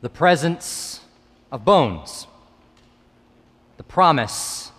the presence of bones, the promise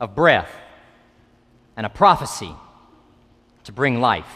of breath, and a prophecy to bring life.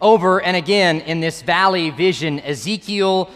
Over and again in this valley vision, Ezekiel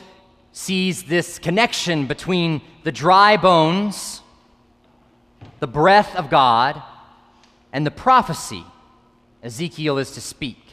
sees this connection between the dry bones, the breath of God, and the prophecy Ezekiel is to speak.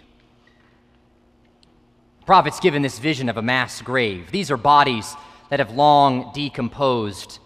The prophet's given this vision of a mass grave. These are bodies that have long decomposed.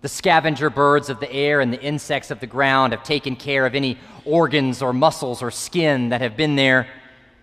The scavenger birds of the air and the insects of the ground have taken care of any organs or muscles or skin that have been there.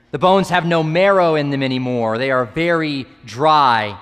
The bones have no marrow in them anymore. They are very dry,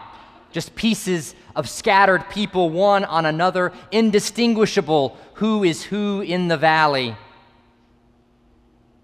just pieces of scattered people, one on another, indistinguishable who is who in the valley.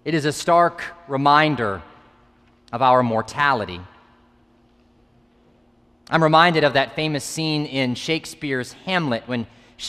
It is a stark reminder of our mortality. I'm reminded of that famous scene in Shakespeare's Hamlet when,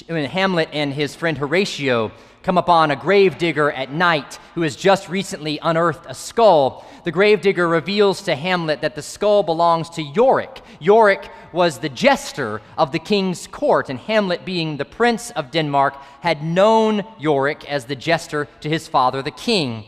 when Hamlet and his friend Horatio come upon a gravedigger at night who has just recently unearthed a skull. The gravedigger reveals to Hamlet that the skull belongs to Yorick. Yorick was the jester of the king's court, and Hamlet, being the prince of Denmark, had known Yorick as the jester to his father, the king.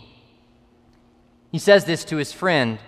He says this to his friend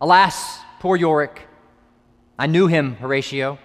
Alas, poor Yorick, I knew him, Horatio,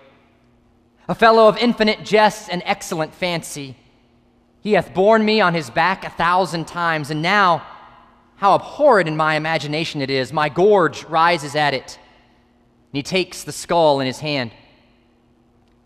a fellow of infinite jest and excellent fancy. He hath borne me on his back a thousand times, and now, how abhorred in my imagination it is, my gorge rises at it. And he takes the skull in his hand.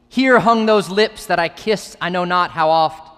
Here hung those lips that I kissed I know not how oft.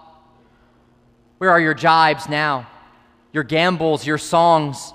Where are your jibes now? Your gambols, your songs,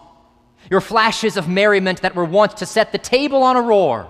your flashes of merriment that were wont to set the table on a roar.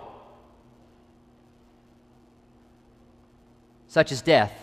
Such is death.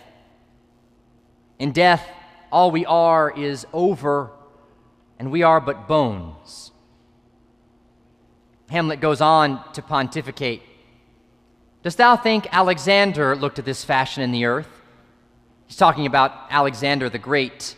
In death, all we are is over, and we are but bones. Hamlet goes on to pontificate Dost thou think Alexander looked at this fashion in the earth? He's talking about Alexander the Great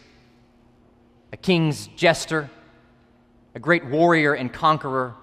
a king's jester, a great warrior and conqueror.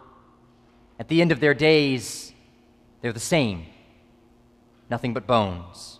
At the end of their days, they're the same nothing but bones.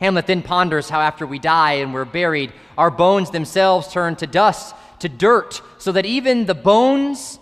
Hamlet then ponders how after we die and we're buried, our bones themselves turn to dust, to dirt, so that even the bones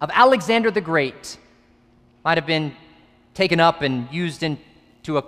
of Alexander the Great might have been taken up and used into a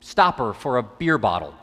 stopper for a beer bottle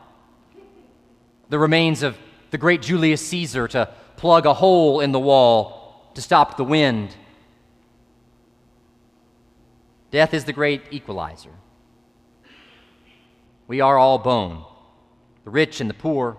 the remains of the great Julius Caesar to plug a hole in the wall to stop the wind. Death is the great equalizer. We are all bone the rich and the poor,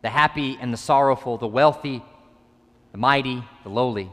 the happy and the sorrowful, the wealthy, the mighty, the lowly.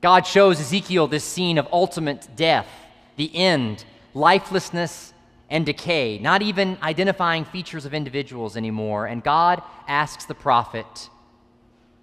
God shows Ezekiel this scene of ultimate death, the end, lifelessness, and decay, not even identifying features of individuals anymore. And God asks the prophet,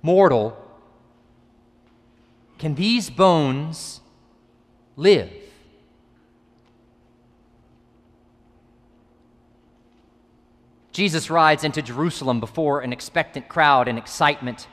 Mortal, can these bones live? Jesus rides into Jerusalem before an expectant crowd in excitement.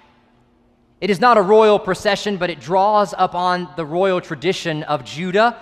It is not a royal procession, but it draws upon the royal tradition of Judah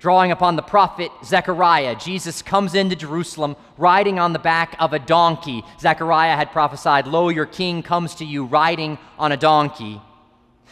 Drawing upon the prophet Zechariah, Jesus comes into Jerusalem riding on the back of a donkey. Zechariah had prophesied, Lo, your king comes to you riding on a donkey.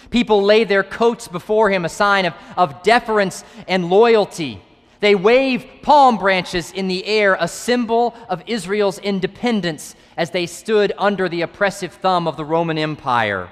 People lay their coats before him, a sign of, of deference and loyalty. They wave palm branches in the air, a symbol of Israel's independence as they stood under the oppressive thumb of the Roman Empire.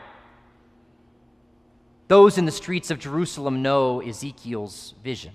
Those in the streets of Jerusalem know Ezekiel's vision.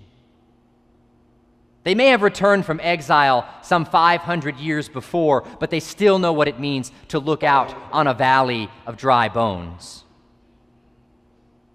They may have returned from exile some 500 years before, but they still know what it means to look out on a valley of dry bones.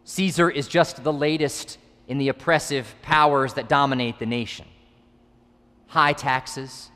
Caesar is just the latest in the oppressive powers that dominate the nation. High taxes,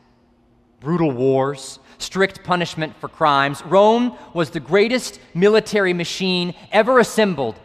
brutal wars, strict punishment for crimes. Rome was the greatest military machine ever assembled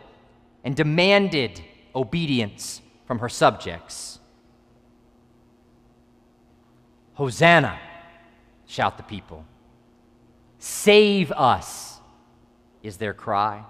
and demanded obedience from her subjects. Hosanna, shout the people. Save us, is their cry.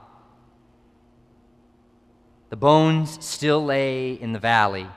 The bones still lay in the valley,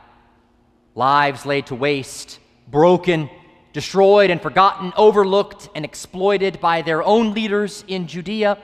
lives laid to waste, broken, destroyed, and forgotten, overlooked, and exploited by their own leaders in Judea,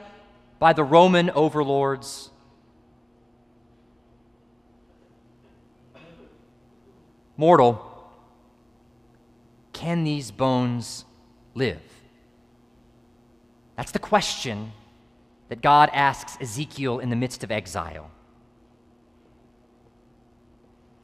by the Roman overlords. Mortal, can these bones live? That's the question that God asks Ezekiel in the midst of exile.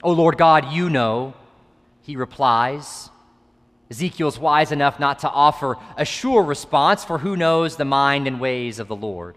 Oh Lord God, you know, he replies. Ezekiel's wise enough not to offer a sure response, for who knows the mind and ways of the Lord?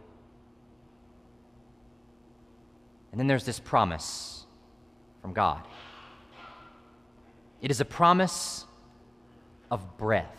And then there's this promise from God. It is a promise of breath.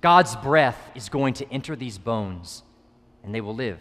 God's breath is going to enter these bones and they will live.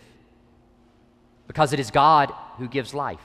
Because it is God who gives life.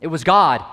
It was God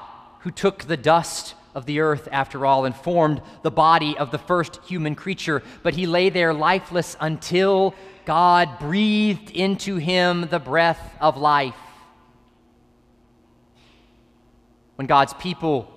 who took the dust of the earth, after all, and formed the body of the first human creature, but he lay there lifeless until God breathed into him the breath of life. When God's people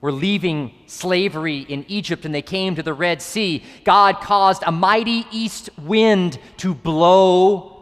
were leaving slavery in Egypt and they came to the Red Sea, God caused a mighty east wind to blow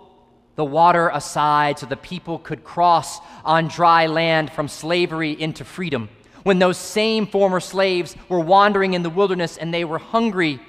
the water aside so the people could cross on dry land from slavery into freedom. When those same former slaves were wandering in the wilderness and they were hungry,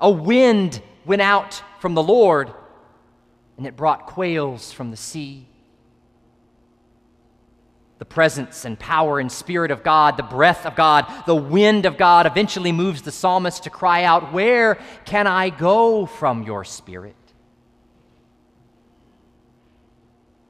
a wind went out from the Lord and it brought quails from the sea the presence and power and spirit of God, the breath of God, the wind of God eventually moves the psalmist to cry out, Where can I go from your spirit?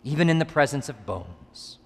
Even in the presence of bones,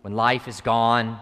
when life is gone,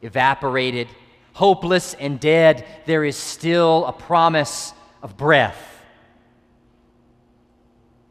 evaporated, hopeless, and dead, there is still a promise of breath.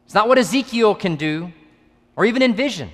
It's not what Ezekiel can do or even envision.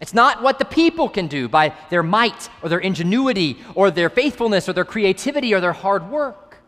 It's not what the people can do by their might or their ingenuity or their faithfulness or their creativity or their hard work.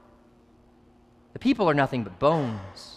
The people are nothing but bones.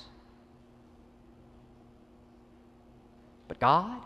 But God?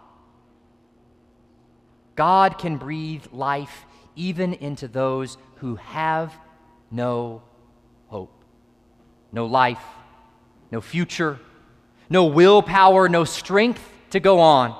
God can breathe life even into those who have no hope, no life, no future, no willpower, no strength to go on.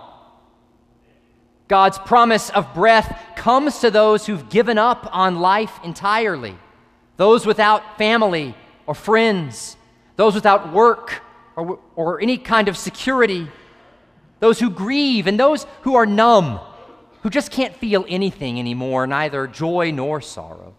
God's promise of breath comes to those who've given up on life entirely, those without family or friends, those without work or, or any kind of security, those who grieve, and those who are numb, who just can't feel anything anymore, neither joy nor sorrow.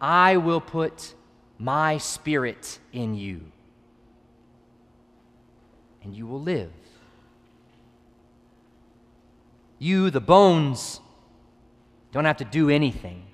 I will put my spirit in you, and you will live. You, the bones, don't have to do anything.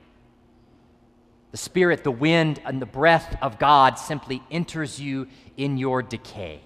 The Spirit, the wind, and the breath of God simply enters you in your decay.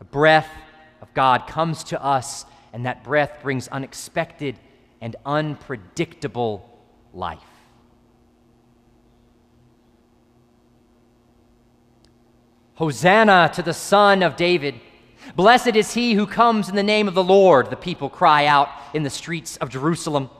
The breath of God comes to us, and that breath brings unexpected and unpredictable life. Hosanna to the Son of David. Blessed is he who comes in the name of the Lord, the people cry out in the streets of Jerusalem.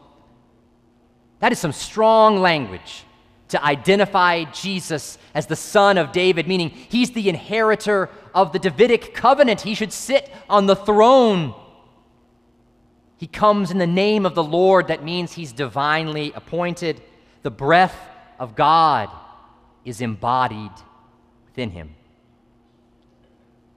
That is some strong language to identify Jesus as the son of David, meaning he's the inheritor of the Davidic covenant. He should sit on the throne. He comes in the name of the Lord. That means he's divinely appointed. The breath of God is embodied within him.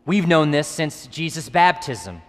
We've known this since Jesus' baptism.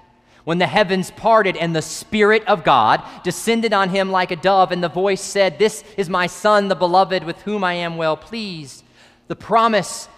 When the heavens parted and the Spirit of God descended on him like a dove, and the voice said, This is my Son, the beloved, with whom I am well pleased. The promise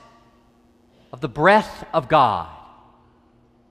of the breath of God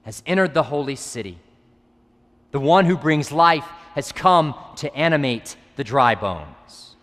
has entered the holy city. The one who brings life has come to animate the dry bones.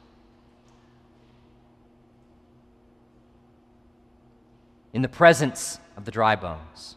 In the presence of the dry bones.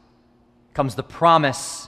Comes the promise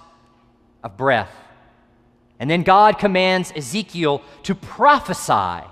of breath. And then God commands Ezekiel to prophesy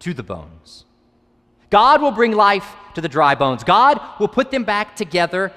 to the bones. God will bring life to the dry bones. God will put them back together.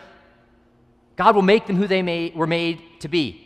God will make them who they were made to be.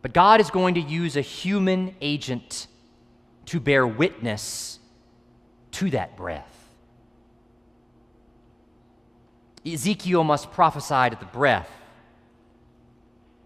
But God is going to use a human agent to bear witness to that breath. Ezekiel must prophesy to the breath.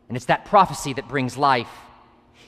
And it's that prophecy that brings life.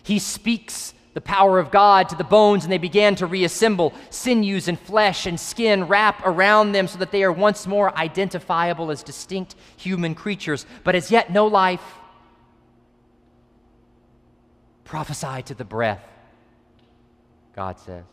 He speaks the power of God to the bones, and they began to reassemble. Sinews and flesh and skin wrap around them so that they are once more identifiable as distinct human creatures, but as yet no life. Prophesy to the breath, God says.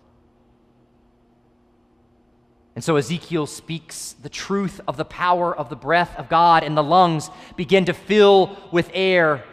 And so Ezekiel speaks the truth of the power of the breath of God, and the lungs begin to fill with air,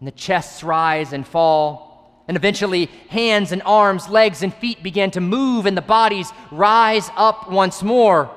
and the chests rise and fall. And eventually, hands and arms, legs and feet begin to move, and the bodies rise up once more.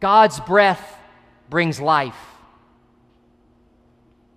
God's breath brings life.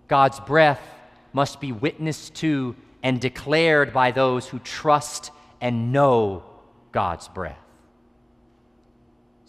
God's breath must be witnessed to and declared by those who trust and know God's breath.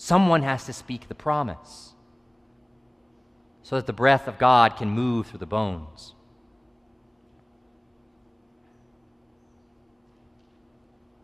Someone has to speak the promise so that the breath of God can move through the bones.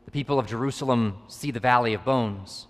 The people of Jerusalem see the valley of bones,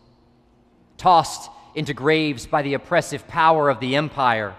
tossed into graves by the oppressive power of the empire.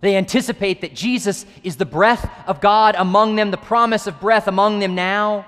They anticipate that Jesus is the breath of God among them, the promise of breath among them now.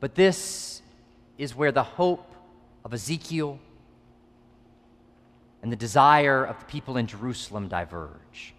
But this is where the hope of Ezekiel and the desire of the people in Jerusalem diverge.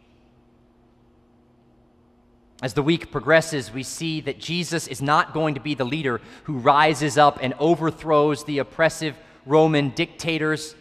As the week progresses, we see that Jesus is not going to be the leader who rises up and overthrows the oppressive Roman dictators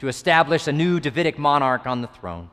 to establish a new Davidic monarch on the throne.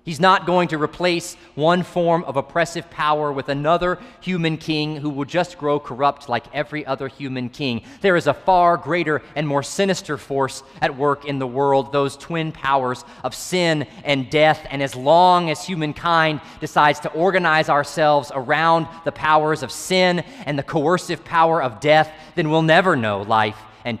He's not going to replace one form of oppressive power with another human king who will just grow corrupt like every other human king. There is a far greater and more sinister force at work in the world, those twin powers of sin and death. And as long as humankind decides to organize ourselves around the powers of sin and the coercive power of death, then we'll never know life and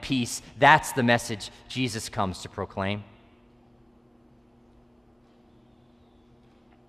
peace. That's the message Jesus comes to proclaim.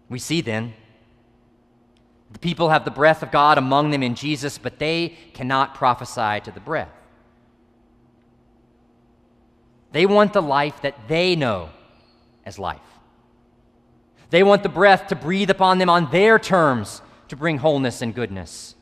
We see then the people have the breath of God among them in Jesus, but they cannot prophesy to the breath. They want the life that they know as life. They want the breath to breathe upon them on their terms to bring wholeness and goodness.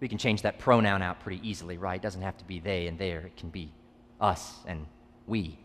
We can change that pronoun out pretty easily, right? It doesn't have to be they and there, it can be us and we.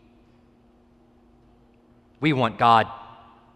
We want God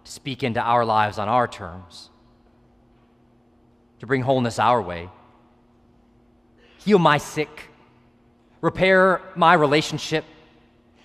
to speak into our lives on our terms, to bring wholeness our way. Heal my sick, repair my relationship,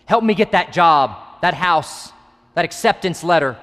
help me get that job, that house, that acceptance letter.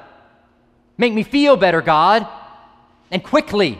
Make me feel better, God, and quickly.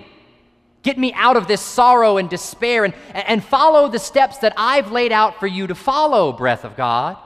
Get me out of this sorrow and despair and, and follow the steps that I've laid out for you to follow, breath of God.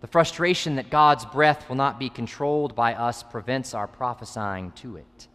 The frustration that God's breath will not be controlled by us prevents our prophesying to it.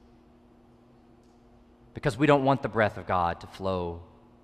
Because we don't want the breath of God to flow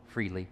freely.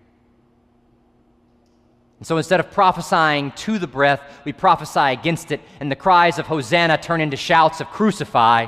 And so instead of prophesying to the breath, we prophesy against it, and the cries of Hosanna turn into shouts of crucify.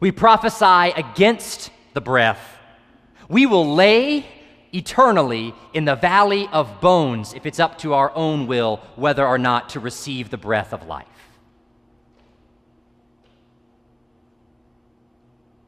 We prophesy against the breath. We will lay eternally in the valley of bones if it's up to our own will whether or not to receive the breath of life.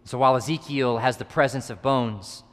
So while Ezekiel has the presence of bones,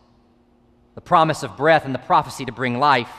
the promise of breath, and the prophecy to bring life,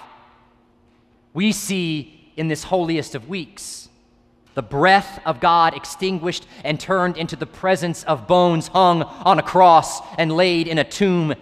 we see in this holiest of weeks the breath of God extinguished and turned into the presence of bones hung on a cross and laid in a tomb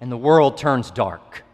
and the world turns dark.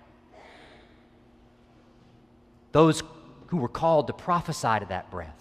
Those who were called to prophesy to that breath,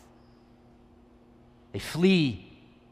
they flee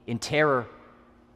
in terror.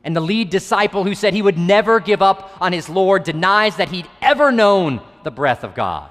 And the lead disciple who said he would never give up on his Lord denies that he'd ever known the breath of God.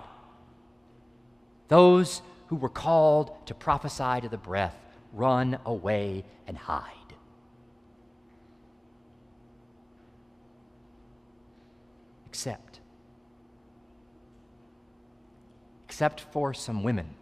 Those who were called to prophesy to the breath run away and hide. Except except for some women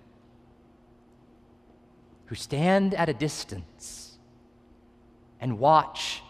who stand at a distance and watch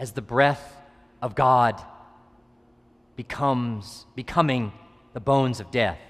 as the breath of God becomes becoming the bones of death.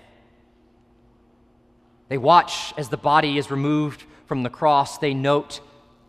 They watch as the body is removed from the cross. They note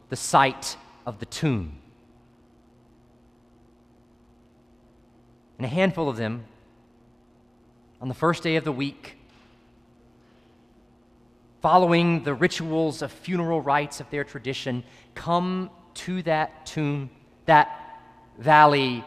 the sight of the tomb. And a handful of them, on the first day of the week, following the rituals of funeral rites of their tradition, come to that tomb, that valley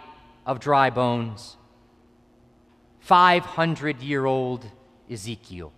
of dry bones. 500 year old Ezekiel's.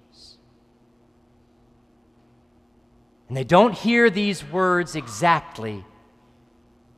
And they don't hear these words exactly,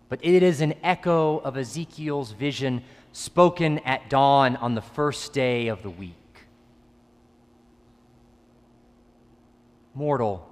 but it is an echo of Ezekiel's vision spoken at dawn on the first day of the week. Mortal,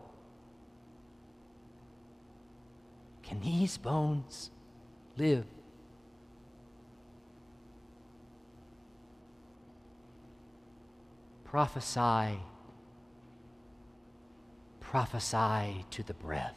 can these bones live? Prophesy, prophesy to the breath.